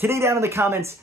Today down in the comments,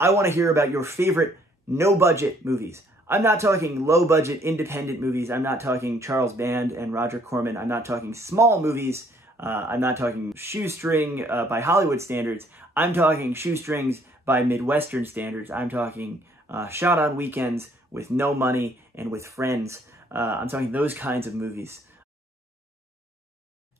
I want to hear about your favorite no-budget movies. I'm not talking low-budget independent movies. I'm not talking Charles Band and Roger Corman. I'm not talking small movies. Uh, I'm not talking shoestring uh, by Hollywood standards. I'm talking shoestrings by Midwestern standards. I'm talking uh, shot on weekends with no money and with friends. Uh, I'm talking those kinds of movies.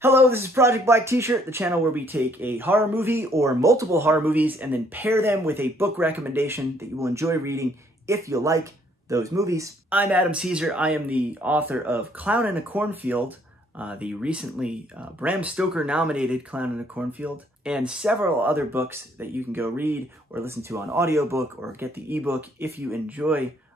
Hello, this is Project Black T-shirt, the channel where we take a horror movie or multiple horror movies and then pair them with a book recommendation that you will enjoy reading if you like those movies. I'm Adam Cesare. I am the author of Clown in a Cornfield, uh, the recently uh, Bram Stoker nominated Clown in a Cornfield, and several other books that you can go read or listen to on audiobook or get the ebook if you enjoy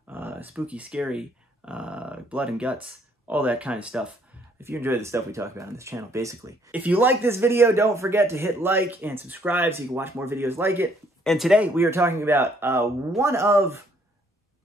uh, spooky, scary, uh, blood and guts, all that kind of stuff if you enjoy the stuff we talk about on this channel, basically. If you like this video, don't forget to hit like and subscribe so you can watch more videos like it. And today we are talking about uh, one of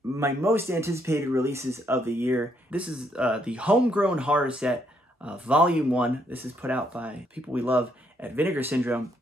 my most anticipated releases of the year. This is uh, the Homegrown Horror Set, uh, Volume 1. This is put out by people we love at Vinegar Syndrome.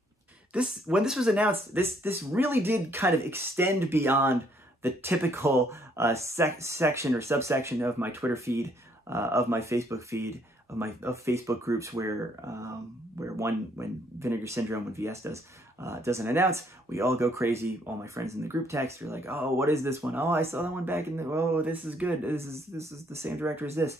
This When this was announced, this, this really did kind of extend beyond the typical uh, sec section or subsection of my Twitter feed, uh, of my Facebook feed, of my of Facebook groups where um, where one when Vinegar Syndrome when does uh, doesn't announce, we all go crazy. All my friends in the group text are like, "Oh, what is this one? Oh, I saw that one back in the. Oh, this is good. This is this is the same director as this."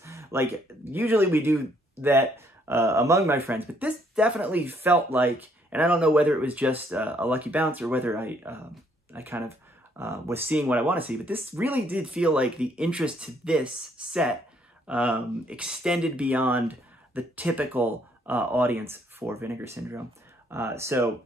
Like usually we do that uh, among my friends, but this definitely felt like, and I don't know whether it was just uh, a lucky bounce or whether I um, I kind of uh, was seeing what I want to see, but this really did feel like the interest to this set um, extended beyond the typical uh, audience for Vinegar Syndrome. Uh, so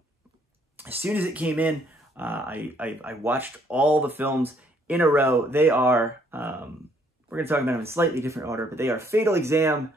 as soon as it came in, uh, I, I, I, watched all the films in a row. They are, um, we're going to talk about them in slightly different order, but they are Fatal Exam,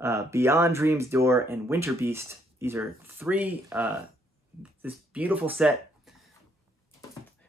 uh, Beyond Dream's Door, and Winter Beast. These are three, uh, this beautiful set,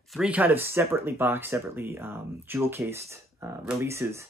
three kind of separately boxed, separately um, jewel-cased uh, releases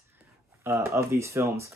uh, of these films.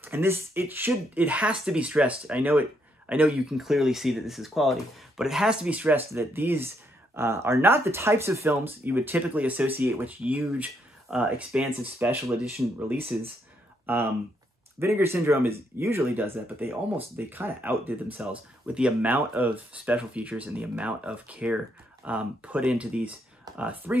And this, it should, it has to be stressed. I know it, I know you can clearly see that this is quality, but it has to be stressed that these uh, are not the types of films you would typically associate with huge, uh, expansive special edition releases. Um, Vinegar Syndrome is usually does that, but they almost they kind of outdid themselves with the amount of special features and the amount of care um, put into these uh, three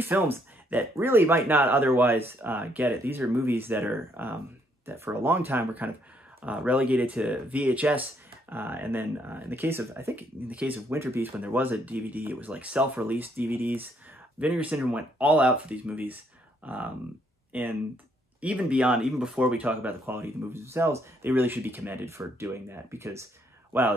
films that really might not otherwise uh, get it. These are movies that are um, that for a long time were kind of uh, relegated to VHS. Uh, and then uh, in the case of, I think in the case of Winter Beast, when there was a DVD, it was like self-released DVDs. Vinegar Syndrome went all out for these movies. Um, and even beyond, even before we talk about the quality of the movies themselves, they really should be commended for doing that because, wow,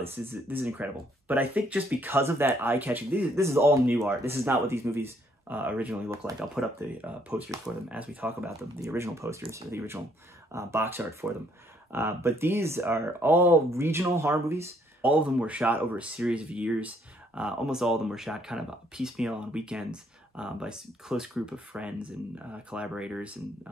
this is this is incredible. But I think just because of that eye-catching, this, this is all new art. This is not what these movies uh, originally look like. I'll put up the uh, posters for them as we talk about them, the original posters or the original uh, box art for them. Uh, but these are all regional horror movies. All of them were shot over a series of years. Uh, almost all of them were shot kind of piecemeal on weekends um, by a close group of friends and uh, collaborators and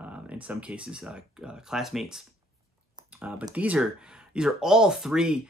in some cases classmates. but these are these are all three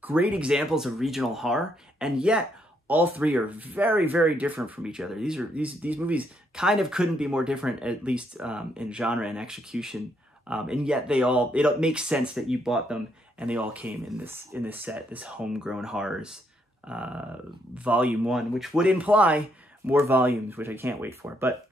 great examples of regional horror, and yet all three are very, very different from each other. These are these these movies kind of couldn't be more different, at least um, in genre and execution. Um, and yet they all it makes sense that you bought them and they all came in this in this set, this homegrown horrors uh, volume one, which would imply more volumes, which I can't wait for. But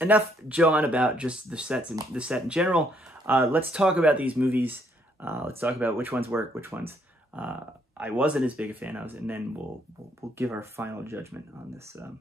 enough, John, about just the sets and the set in general. Uh, let's talk about these movies. Uh, let's talk about which ones work, which ones uh, I wasn't as big a fan of, and then we'll we'll, we'll give our final judgment on this um,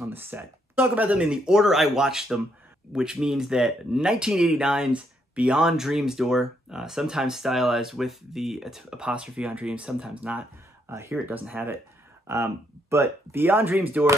on the set. Talk about them in the order I watched them, which means that 1989's Beyond Dreams Door, uh, sometimes stylized with the apostrophe on Dreams, sometimes not. Uh, here it doesn't have it. Um, but Beyond Dreams Door,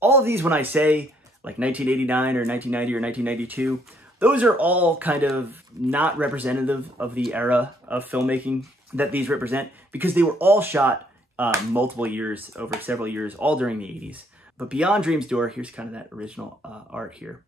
all of these when I say like 1989 or 1990 or 1992, those are all kind of not representative of the era of filmmaking that these represent because they were all shot uh, multiple years, over several years, all during the 80s. But Beyond Dreams Door, here's kind of that original uh, art here,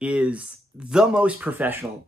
is the most professional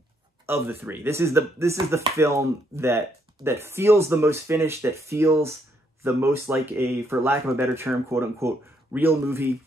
of the three. This is the this is the film that that feels the most finished, that feels the most like a, for lack of a better term, quote unquote, real movie.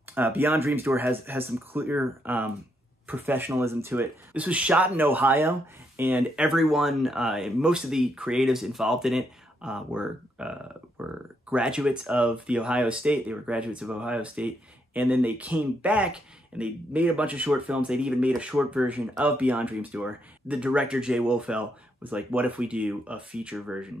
Uh, Beyond Dreams Door has has some clear um, professionalism to it. This was shot in Ohio, and everyone, uh, most of the creatives involved in it, uh, were uh, were graduates of the Ohio State. They were graduates of Ohio State, and then they came back and they made a bunch of short films. They'd even made a short version of Beyond Dreams Door. The director Jay Woelfel was like, "What if we do a feature version?"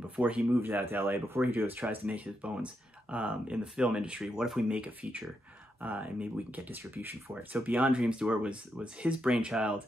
Before he moves out to LA, before he goes tries to make his bones um, in the film industry, what if we make a feature? Uh, and maybe we can get distribution for it. So Beyond Dreams Door was was his brainchild.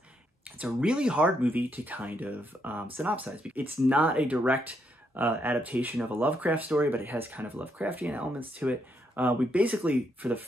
It's a really hard movie to kind of um, synopsize. It's not a direct uh, adaptation of a Lovecraft story, but it has kind of Lovecraftian elements to it. Uh, we basically, for the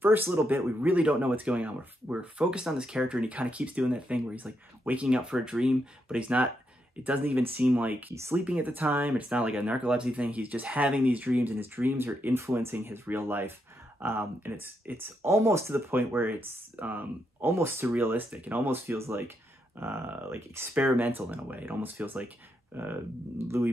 first little bit, we really don't know what's going on. We're, we're focused on this character, and he kind of keeps doing that thing where he's like waking up for a dream, but he's not. It doesn't even seem like he's sleeping at the time. It's not like a narcolepsy thing. He's just having these dreams, and his dreams are influencing his real life. Um, and it's it's almost to the point where it's um, almost surrealistic. It almost feels like uh, like experimental in a way. It almost feels like uh, Louis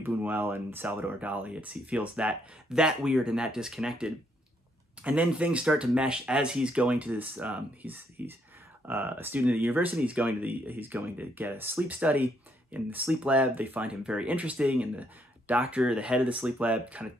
Buñuel and Salvador Dali. It's, it feels that that weird and that disconnected. And then things start to mesh as he's going to this. Um, he's he's uh, a student at the university. He's going to the he's going to get a sleep study in the sleep lab. They find him very interesting, and the doctor, the head of the sleep lab, kind of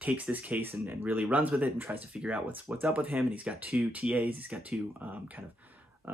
takes this case and, and really runs with it and tries to figure out what's what's up with him. And he's got two TAs. He's got two um, kind of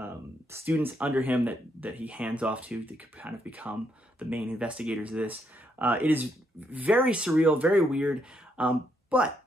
um, students under him that that he hands off to that could kind of become the main investigators of this. Uh, it is very surreal, very weird, um, but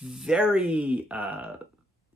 very uh,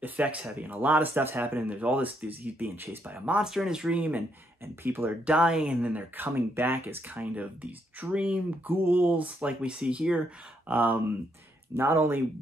effects heavy, and a lot of stuff's happening. There's all this, he's being chased by a monster in his dream, and and people are dying, and then they're coming back as kind of these dream ghouls, like we see here. Um, not only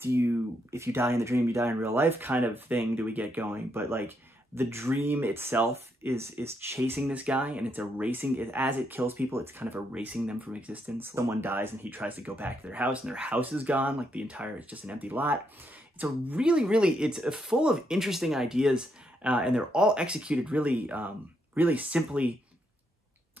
do you, if you die in the dream, you die in real life, kind of thing do we get going, but like the dream itself is is chasing this guy and it's erasing it as it kills people it's kind of erasing them from existence. Someone dies and he tries to go back to their house and their house is gone like the entire it's just an empty lot. It's a really really it's full of interesting ideas uh, and they're all executed really um, really simply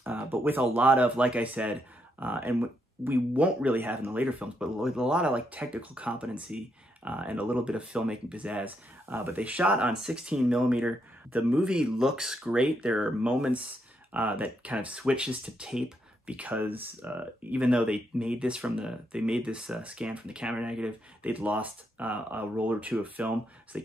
uh, but with a lot of like i said uh, and we won't really have in the later films but with a lot of like technical competency uh, and a little bit of filmmaking pizzazz. Uh, but they shot on 16 millimeter. The movie looks great. There are moments uh, that kind of switches to tape because uh, even though they made this from the they made this uh, scan from the camera negative, they'd lost uh, a roll or two of film, so they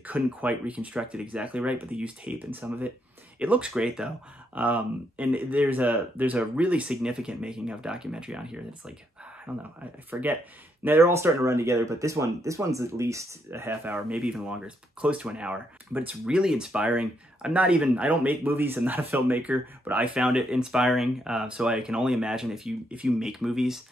couldn't quite reconstruct it exactly right. But they used tape in some of it. It looks great though, um, and there's a there's a really significant making of documentary on here that's like I don't know I, I forget now they're all starting to run together, but this one, this one's at least a half hour, maybe even longer. It's close to an hour, but it's really inspiring. I'm not even, I don't make movies. I'm not a filmmaker, but I found it inspiring. Uh, so I can only imagine if you, if you make movies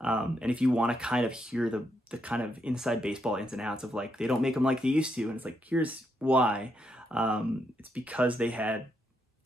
um, and if you want to kind of hear the, the kind of inside baseball ins and outs of like, they don't make them like they used to. And it's like, here's why. Um, it's because they had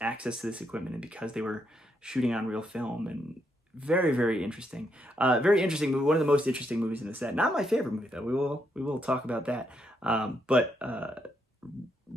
access to this equipment and because they were shooting on real film and very very interesting. Uh, very interesting movie one of the most interesting movies in the set. Not my favorite movie though. We will we will talk about that. Um, but uh,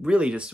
really just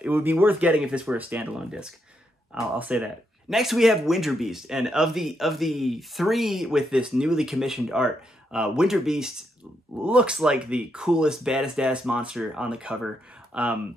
it would be worth getting if this were a standalone disc. I'll, I'll, say that. Next we have winter beast. And of the of the three with this newly commissioned art uh, winter beast looks like the coolest baddest ass monster on the cover. Um,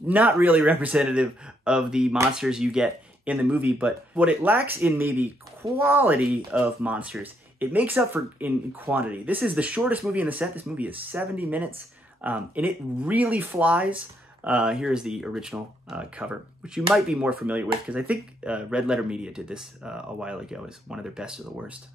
not really representative of the monsters you get in the movie, but what it lacks in maybe quality of monsters, it makes up for in quantity. This is the shortest movie in the set. This movie is 70 minutes, um, and it really flies. Uh, here is the original uh, cover, which you might be more familiar with because I think uh, Red Letter Media did this uh, a while ago as one of their best or the worst.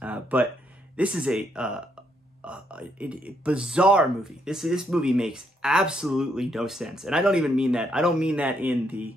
Uh, but this is a, uh, a, a, bizarre movie. This this movie makes absolutely no sense, and I don't even mean that. I don't mean that in the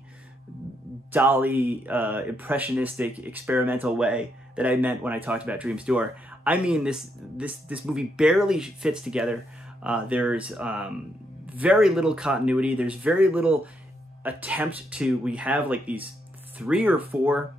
Dali uh, impressionistic experimental way that I meant when I talked about Dreams Door. I mean this this this movie barely fits together. Uh, there's um, very little continuity. There's very little attempt to. We have like these three or four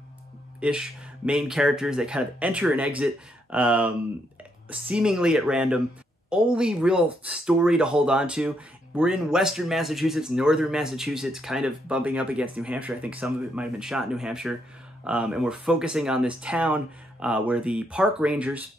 ish main characters that kind of enter and exit um, seemingly at random. Only real story to hold on to we're in western Massachusetts, northern Massachusetts, kind of bumping up against New Hampshire. I think some of it might have been shot in New Hampshire. Um, and we're focusing on this town uh, where the park rangers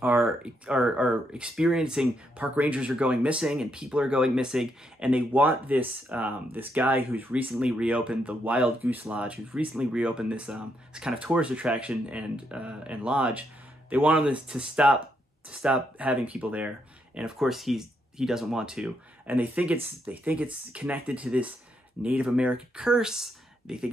are, are are experiencing park rangers are going missing and people are going missing and they want this um, this guy who's recently reopened the Wild Goose Lodge who's recently reopened this um, this kind of tourist attraction and uh, and lodge they want him to stop to stop having people there. And of course he's he doesn't want to. And they think it's they think it's connected to this Native American curse. They think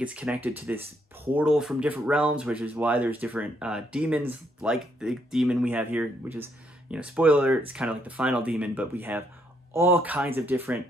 it's connected to this portal from different realms, which is why there's different uh, demons, like the demon we have here, which is, you know, spoiler, it's kind of like the final demon, but we have all kinds of different,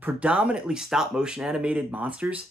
predominantly stop motion animated monsters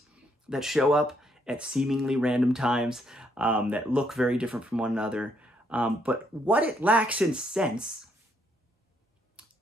that show up at seemingly random times um, that look very different from one another. Um, but what it lacks in sense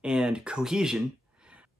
and cohesion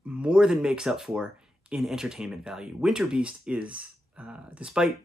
more than makes up for in entertainment value. Winter Beast is uh, despite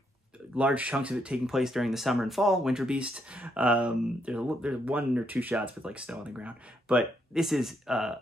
large chunks of it taking place during the summer and fall, Winter Beast, um, there's, a, there's one or two shots with like snow on the ground. But this is uh,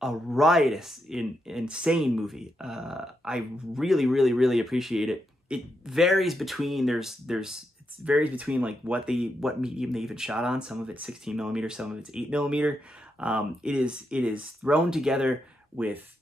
a riotous, in, insane movie. Uh, I really, really, really appreciate it. It varies between there's there's varies between like what they what medium they even shot on. Some of it's 16 millimeter, some of it's 8 millimeter. Um, it is it is thrown together with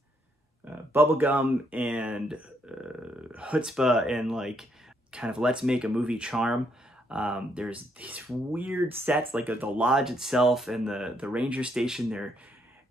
uh, bubblegum and uh, chutzpah and like kind of let's make a movie charm. Um, there's these weird sets like uh, the lodge itself and the the ranger station. They're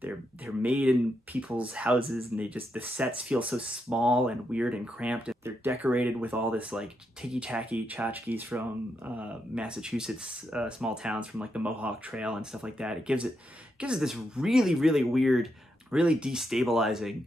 they're they're made in people's houses and they just the sets feel so small and weird and cramped and they're decorated with all this like ticky tacky tchotchkes from uh, Massachusetts uh, small towns from like the Mohawk Trail and stuff like that. It gives it gives it this really really weird, really destabilizing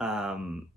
um,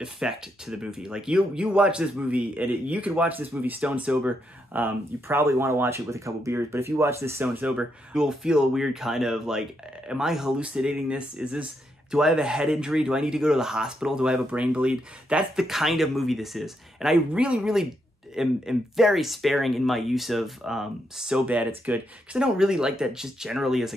effect to the movie. Like you, you watch this movie, and it, you could watch this movie stone sober. Um, you probably want to watch it with a couple beers, but if you watch this stone sober, you will feel a weird kind of like, am I hallucinating this? Is this? Do I have a head injury? Do I need to go to the hospital? Do I have a brain bleed? That's the kind of movie this is, and I really, really am, am very sparing in my use of um, so bad it's good because I don't really like that just generally as a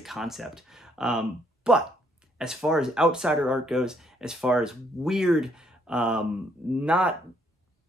concept. Um, but as far as outsider art goes, as far as weird, um, not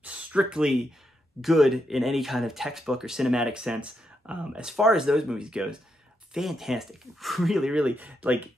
strictly good in any kind of textbook or cinematic sense. Um, as far as those movies goes, fantastic. Really, really like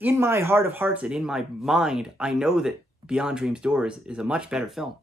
in my heart of hearts and in my mind, I know that Beyond Dreams Door is, is a much better film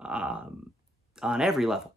um, on every level.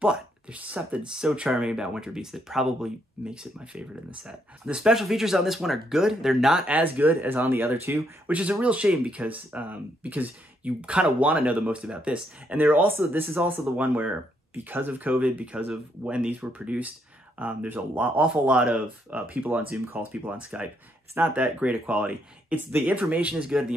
But there's something so charming about Winter Beast that probably makes it my favorite in the set. The special features on this one are good. They're not as good as on the other two, which is a real shame because um, because you kind of want to know the most about this. And they're also this is also the one where because of COVID, because of when these were produced, um, there's a lot, awful lot of uh, people on Zoom calls, people on Skype. It's not that great a quality. It's the information is good, the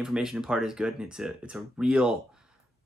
information in part is good, and it's a it's a real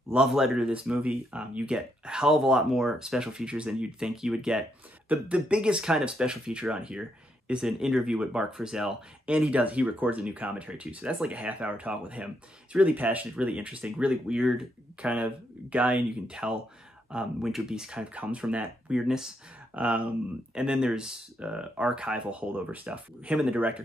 love letter to this movie. Um, you get a hell of a lot more special features than you'd think you would get. The, the biggest kind of special feature on here is an interview with Mark Frizzell, and he does he records a new commentary too. So that's like a half hour talk with him. He's really passionate, really interesting, really weird kind of guy, and you can tell um, Winter Beast kind of comes from that weirdness. Um, and then there's uh, archival holdover stuff. Him and the director,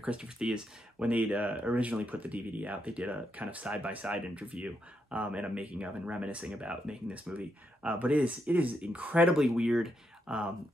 Christopher Thies, when they'd uh, originally put the DVD out, they did a kind of side-by-side interview um, and a making of and reminiscing about making this movie. Uh, but it is, it is incredibly weird. Um,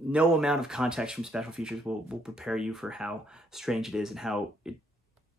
no amount of context from special features will, will prepare you for how strange it is and how it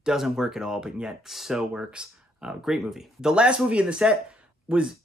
doesn't work at all, but yet so works. Uh, great movie. The last movie in the set was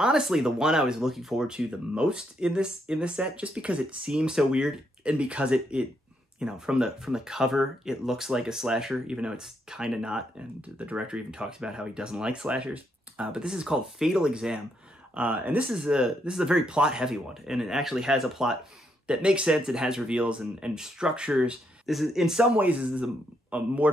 honestly the one I was looking forward to the most in this in this set, just because it seems so weird and because it it you know from the from the cover it looks like a slasher, even though it's kind of not. And the director even talks about how he doesn't like slashers. Uh, but this is called Fatal Exam, uh, and this is a this is a very plot heavy one, and it actually has a plot that makes sense. It has reveals and, and structures. This is in some ways this is a, a more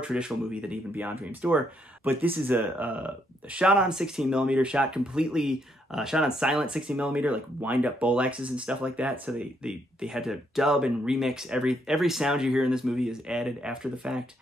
traditional movie than even Beyond Dreams Door, but this is a, a shot on 16 millimeter, shot completely uh, shot on silent 60 millimeter, like wind up Bolexes and stuff like that. So they, they, they had to dub and remix every, every sound you hear in this movie is added after the fact.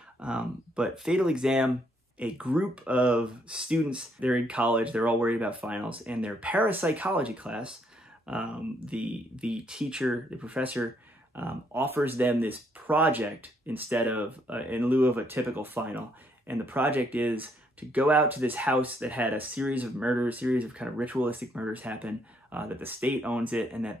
Um, but Fatal Exam, a group of students, they're in college, they're all worried about finals, and their parapsychology class, um, the, the teacher, the professor, um, offers them this project instead of, uh, in lieu of a typical final. And the project is to go out to this house that had a series of murders, series of kind of ritualistic murders happen, uh, that the state owns it, and that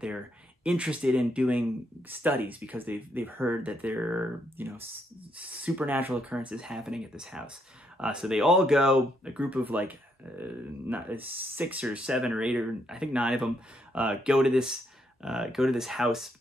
they're interested in doing studies because they've they've heard that there are you know s- supernatural occurrences happening at this house. Uh, so they all go, a group of like uh, not, six or seven or eight or I think nine of them uh, go to this uh, go to this house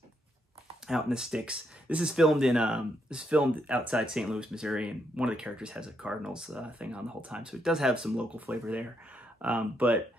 out in the sticks. This is filmed in um, this is filmed outside St. Louis, Missouri, and one of the characters has a Cardinals uh, thing on the whole time, so it does have some local flavor there. Um, but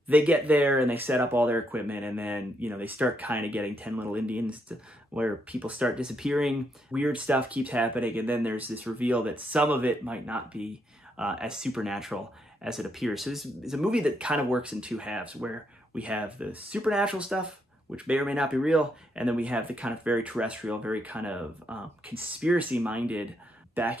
they get there and they set up all their equipment and then you know they start kind of getting 10 little indians to, where people start disappearing weird stuff keeps happening and then there's this reveal that some of it might not be uh, as supernatural as it appears so this is a movie that kind of works in two halves where we have the supernatural stuff which may or may not be real. And then we have the kind of very terrestrial very kind of um, conspiracy minded back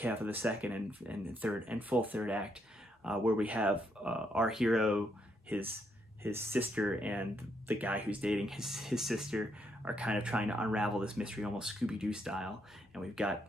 half of the second and, and third and full third act uh, where we have uh, our hero his his sister and the guy who's dating his, his sister are kind of trying to unravel this mystery almost scooby-doo style. And we've got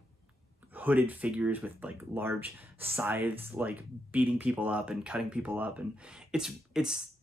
hooded figures with like large scythes like beating people up and cutting people up. And it's it's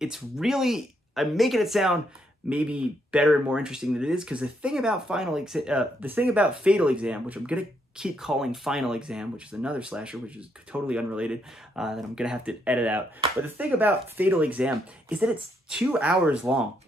it's really i'm making it sound maybe better and more interesting than it is because the thing about final exa- uh, the thing about fatal exam which i'm gonna keep calling Final Exam, which is another slasher, which is totally unrelated, uh, that I'm going to have to edit out. But the thing about Fatal Exam is that it's two hours long.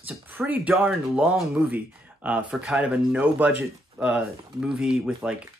It's a pretty darn long movie uh, for kind of a no-budget uh, movie with like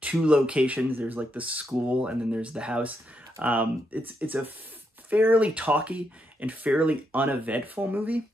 two locations. There's like the school and then there's the house. Um, it's, it's a fairly talky and fairly uneventful movie.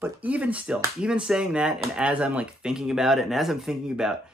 But even still, even saying that, and as I'm like thinking about it, and as I'm thinking about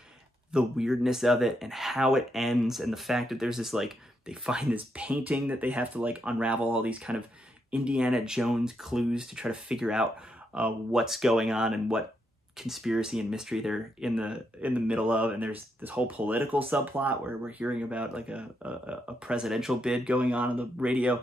the weirdness of it and how it ends and the fact that there's this like they find this painting that they have to like unravel all these kind of Indiana Jones clues to try to figure out uh, what's going on and what conspiracy and mystery they're in the in the middle of. And there's this whole political subplot where we're hearing about like a, a, a presidential bid going on on the radio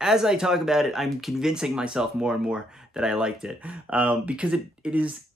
as I talk about it, I'm convincing myself more and more that I liked it um, because it, it is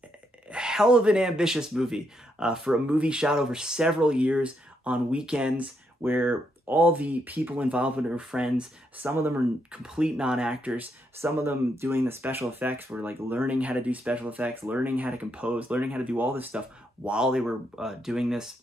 hell of an ambitious movie uh, for a movie shot over several years on weekends where all the people involved are friends. Some of them are complete non-actors. Some of them doing the special effects were like learning how to do special effects, learning how to compose, learning how to do all this stuff while they were uh, doing this.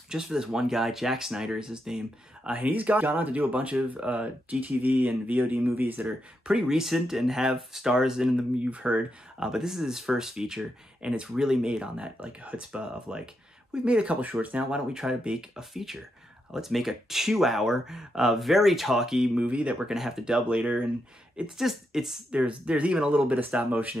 Just for this one guy, Jack Snyder is his name. Uh, and he's got, gone on to do a bunch of uh, DTV and VOD movies that are pretty recent and have stars in them you've heard. Uh, but this is his first feature, and it's really made on that like chutzpah of like, we've made a couple shorts now. Why don't we try to make a feature? Let's make a two-hour, uh, very talky movie that we're gonna have to dub later, and it's just it's there's there's even a little bit of stop motion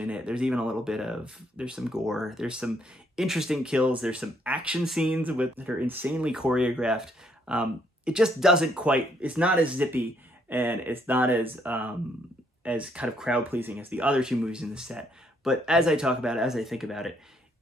in it. There's even a little bit of there's some gore. There's some interesting kills. There's some action scenes with that are insanely choreographed. Um, it just doesn't quite. It's not as zippy and it's not as um, as kind of crowd pleasing as the other two movies in the set. But as I talk about it, as I think about it,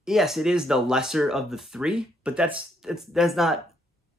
yes, it is the lesser of the three. But that's that's that's not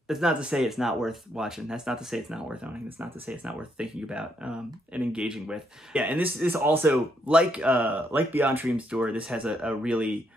that's not to say it's not worth watching. That's not to say it's not worth owning. That's not to say it's not worth thinking about um, and engaging with. Yeah, and this this also like uh, like Beyond Dream's Door. This has a, a really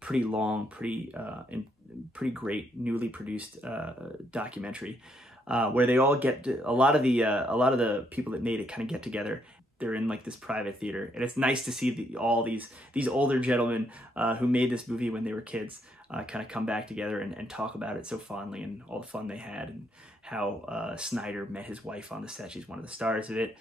pretty long, pretty uh, in, pretty great newly produced uh, documentary uh, where they all get to, a lot of the uh, a lot of the people that made it kind of get together. They're in like this private theater, and it's nice to see the, all these these older gentlemen uh, who made this movie when they were kids uh, kind of come back together and, and talk about it so fondly and all the fun they had and how uh, Snyder met his wife on the set. She's one of the stars of it.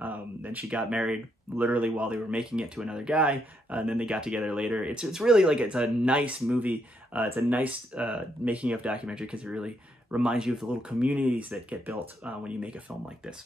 Um, then she got married literally while they were making it to another guy, uh, and then they got together later. It's it's really like it's a nice movie. Uh, it's a nice uh, making of documentary because it really reminds you of the little communities that get built uh, when you make a film like this.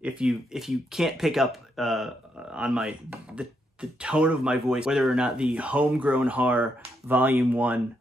If you if you can't pick up uh, on my the the tone of my voice, whether or not the Homegrown Horror Volume One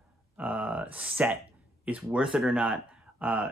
set is worth it or not, uh,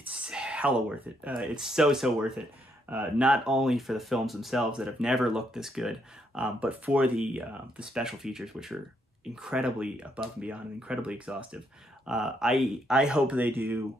it's hella worth it. Uh, it's so so worth it. Uh, not only for the films themselves that have never looked this good, um, but for the uh, the special features, which are incredibly above and beyond and incredibly exhaustive. Uh, I I hope they do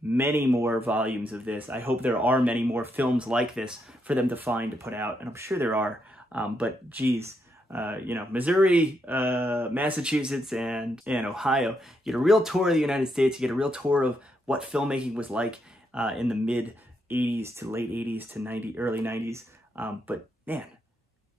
many more volumes of this. I hope there are many more films like this for them to find to put out, and I'm sure there are. Um, but geez, uh, you know, Missouri, uh, Massachusetts, and, and Ohio. You get a real tour of the United States. You get a real tour of what filmmaking was like uh, in the mid 80s to late 80s to 90, early 90s. Um, but man,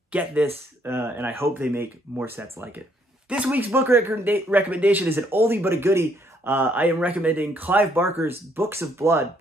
get this, uh, and I hope they make more sets like it. This week's book rec recommendation is an oldie but a goodie. Uh, I am recommending Clive Barker's Books of Blood,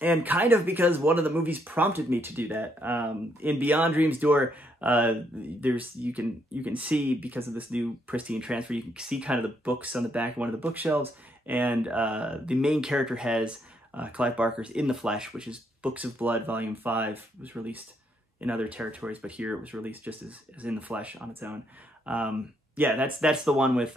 and kind of because one of the movies prompted me to do that. Um, in Beyond Dream's Door, uh, there's you can you can see because of this new pristine transfer, you can see kind of the books on the back of one of the bookshelves, and uh, the main character has uh, Clive Barker's In the Flesh, which is Books of Blood, Volume Five, was released in other territories, but here it was released just as, as In the Flesh on its own. Um, yeah, that's that's the one with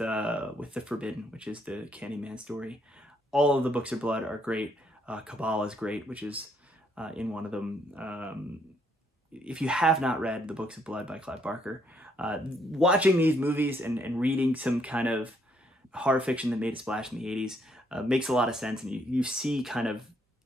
uh, with the Forbidden, which is the Candyman story. All of the Books of Blood are great. Uh, is great, which is uh, in one of them. Um, if you have not read the Books of Blood by Clive Barker, uh, watching these movies and, and reading some kind of horror fiction that made a splash in the 80s uh, makes a lot of sense. And you, you see kind of,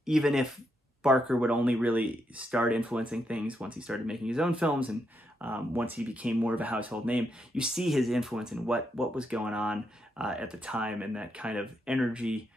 even if Barker would only really start influencing things once he started making his own films and um, once he became more of a household name, you see his influence in what, what was going on uh, at the time and that kind of energy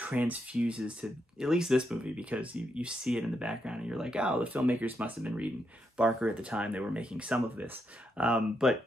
transfuses to at least this movie because you, you see it in the background and you're like, oh, the filmmakers must have been reading Barker at the time they were making some of this. Um, but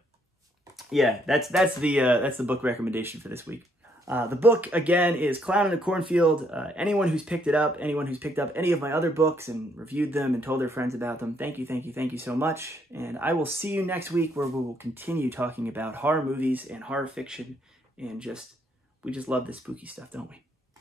yeah, that's that's the uh, that's the book recommendation for this week. Uh, the book again is Clown in a Cornfield. Uh, anyone who's picked it up, anyone who's picked up any of my other books and reviewed them and told their friends about them, thank you, thank you, thank you so much. And I will see you next week where we will continue talking about horror movies and horror fiction and just we just love this spooky stuff, don't we?